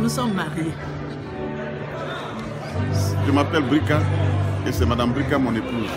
nous sommes mariés. Je m'appelle Brika et c'est Madame Brika, mon épouse.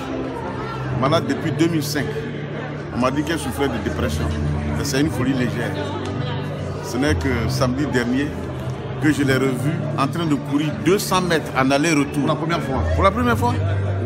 Malade depuis 2005. On m'a dit qu'elle souffrait de dépression. Mais c'est une folie légère. Ce n'est que samedi dernier que je l'ai revue en train de courir 200 mètres en aller-retour. Pour la première fois. Pour la première fois?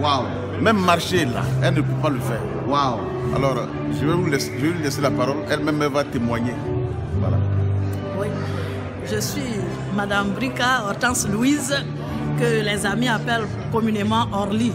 Waouh. Même marcher là, elle ne peut pas le faire. Waouh. Alors, je vais, vous laisser, je vais lui laisser la parole. Elle-même elle va témoigner. Voilà. Je suis Madame Brika Hortense Louise, que les amis appellent communément Orly.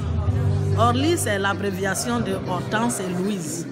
Orly, c'est l'abréviation de Hortense et Louise.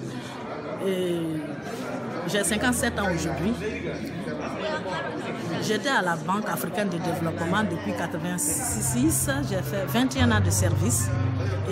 J'ai 57 ans aujourd'hui. J'étais à la Banque africaine de développement depuis 1986. J'ai fait 21 ans de service.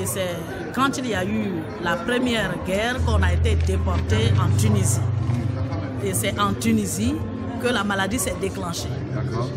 Et c'est quand il y a eu la première guerre qu'on a été déporté en Tunisie. Et c'est en Tunisie que la maladie s'est déclenchée.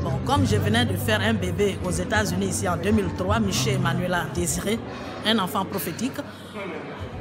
Bon, comme je venais de faire un bébé aux États-Unis ici en 2003, Michel Emmanuela Désiré, un enfant prophétique,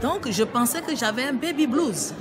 donc je pensais que j'avais un baby blues.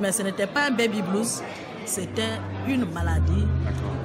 Mais ce n'était pas un baby blues, c'était une maladie.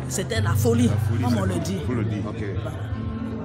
C'était la folie, comme on le dit. le dit. Voilà.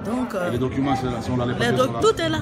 Donc, euh, Les documents sont là, les les doc- sont là. tout est là.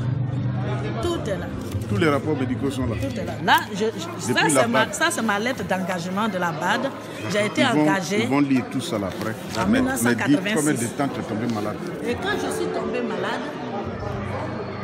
Tout est là. Tous les rapports médicaux sont là. Tout est là. Là, je- je- ça, c'est ma, ça, c'est ma lettre d'engagement de la BAD. J'ai été Ils vont, engagée. ils vont lire tout ça là après. En mais, 1986. mais combien de temps tu es tombé malade? Et quand je suis tombée malade,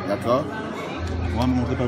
D'accord On va me montrer pas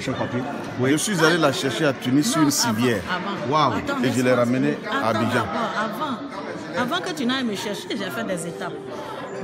chaque papier. Je suis allé la chercher à Tunis sur une civière. Avant. Attends, Et je l'ai laisse-moi- ramené à Abidjan. Avant, avant que tu n'ailles me chercher, j'ai fait des étapes.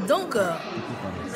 Donc, euh,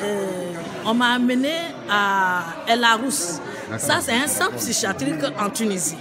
euh, on m'a amené à El Arous. Ça, c'est un centre psychiatrique en Tunisie,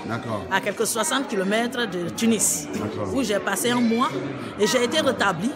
à quelques 60 km de Tunis, où j'ai passé un mois et j'ai été rétabli.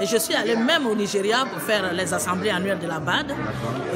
Et je suis allé même au Nigeria pour faire les assemblées annuelles de la BAD.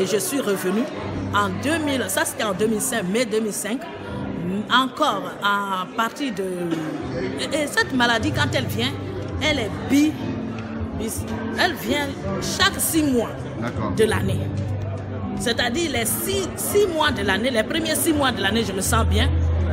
Et je suis revenu en 2000, ça c'était en 2005, mai 2005, encore à partir de... Et, et cette maladie, quand elle vient, elle est bi... Elle vient chaque six mois de l'année. C'est-à-dire les six, six mois de l'année, les premiers six mois de l'année, je me sens bien,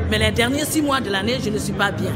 mais les derniers six mois de l'année, je ne suis pas bien.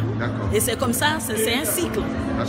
Et c'est comme ça, c'est un cycle,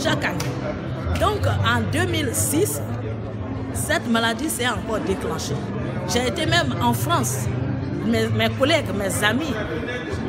chaque année. Donc en 2006, cette maladie s'est encore déclenchée. J'ai été même en France, mes, mes collègues, mes amis.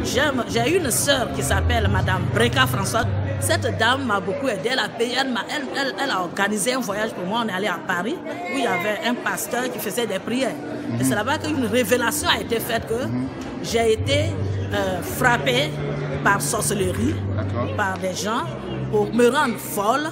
J'ai une sœur qui s'appelle Madame Breka François. Cette dame m'a beaucoup aidé. Elle a payé, elle, m'a- elle- elle- elle a organisé un voyage pour moi. On est allé à Paris où il y avait un pasteur qui faisait des prières. Et c'est là-bas qu'une révélation a été faite que j'ai été euh, frappée par sorcellerie, par des gens pour me rendre folle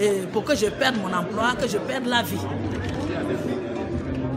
et pour que je perde mon emploi, que je perde la vie.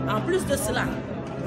En plus de cela,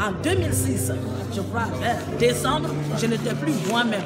en 2006, je crois, vers décembre, je n'étais plus moi-même.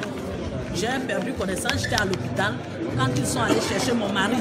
J'ai perdu connaissance, j'étais à l'hôpital quand ils sont allés chercher mon mari.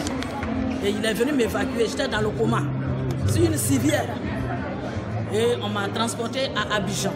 Et il est venu m'évacuer, j'étais dans le coma, sur une civière. Et on m'a transporté à Abidjan,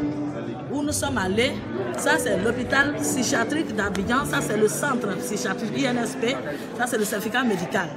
où nous sommes allés. Ça, c'est l'hôpital psychiatrique d'Abidjan, ça, c'est le centre psychiatrique INSP, ça, c'est le certificat médical.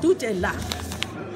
Tout est là.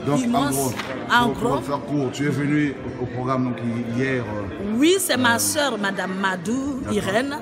Donc, en Immense. gros, En pour, pour gros, faire court, tu es venu au programme donc, hier. euh, Oui, c'est ma soeur, Madame Madou Irène,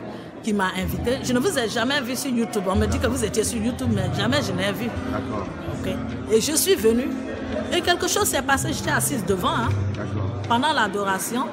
qui m'a invité. Je ne vous ai jamais vu sur YouTube. On me dit que vous étiez sur YouTube, mais jamais je n'ai vu. D'accord. Ok. Et je suis venue. Et quelque chose s'est passé. J'étais assise devant, hein, pendant l'adoration.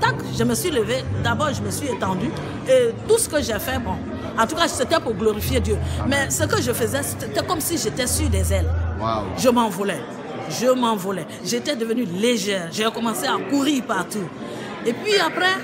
Tac, je me suis levée. D'abord, je me suis étendue. Et tout ce que j'ai fait, bon, en tout cas, c'était pour glorifier Dieu. Mais ce que je faisais, c'était comme si j'étais sur des ailes. Waouh. Je m'envolais. Je m'envolais. J'étais devenue légère. J'ai commencé à courir partout. Et puis après,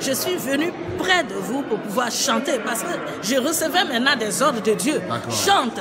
je suis venue près de vous pour pouvoir chanter parce que je recevais maintenant des ordres de Dieu. Chante.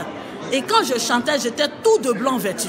Et quand je chantais, j'étais tout de blanc vêtu.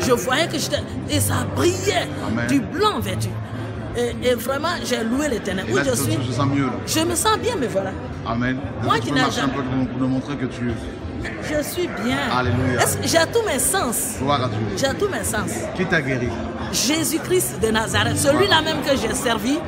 Je voyais que j'étais... Et ça brillait Amen. du blanc vêtu. Et, et vraiment, j'ai loué l'éternel. Où là, je suis, te sens mieux je me sens bien, mais voilà. Amen. Moi qui n'ai jamais- pour, nous montrer que tu Je suis bien. Alléluia. J'ai tous mes sens? gloire à Dieu. J'ai tous mes sens. Qui t'a guéri? Jésus-Christ de Nazareth, celui-là même que j'ai servi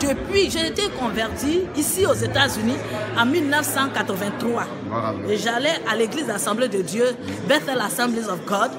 depuis, j'ai été converti ici aux États-Unis en 1983. Gloire à Dieu. Et j'allais à l'église Assemblée de Dieu, Bethel Assemblies of God,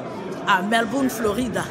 à Melbourne, Florida.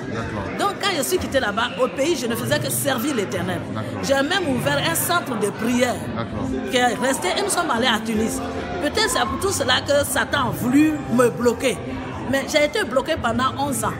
Donc quand je suis quitté là-bas, au pays, je ne faisais que servir l'Éternel. J'ai même ouvert un centre de prière qui est resté et nous sommes allés à Tunis. Peut-être c'est pour tout cela que Satan a voulu me bloquer. Mais j'ai été bloqué pendant 11 ans.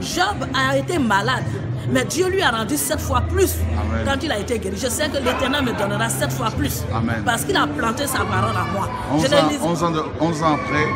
Job a été malade. Mais Dieu lui a rendu sept fois plus Amen. quand il a été guéri. Je sais que l'Éternel me donnera sept fois plus. Amen. Parce qu'il a planté sa parole en moi. 11 Je ans, l'ai lu- 11 ans, de- 11 ans après,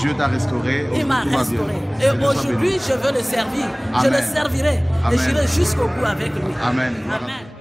Dieu t'a restauré. il m'a va bien. restauré. Et aujourd'hui, je veux le servir. Je le servirai. Et j'irai jusqu'au bout avec lui. Amen. Amen.